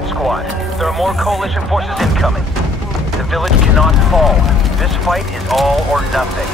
Red Squad. There are more Coalition forces incoming. The village cannot fall. This fight is all or nothing.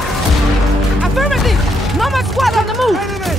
Affirmative! Nomad Squad on the move! Enemy!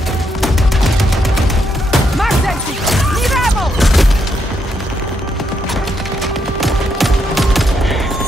Marked entry! Leave ammo!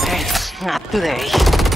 That's not today.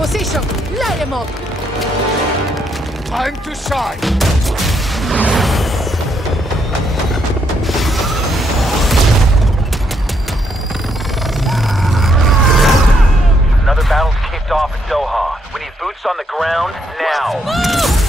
Position! Light them up! Time to shine! Another battle's kicked off at Doha. We need boots on the ground now.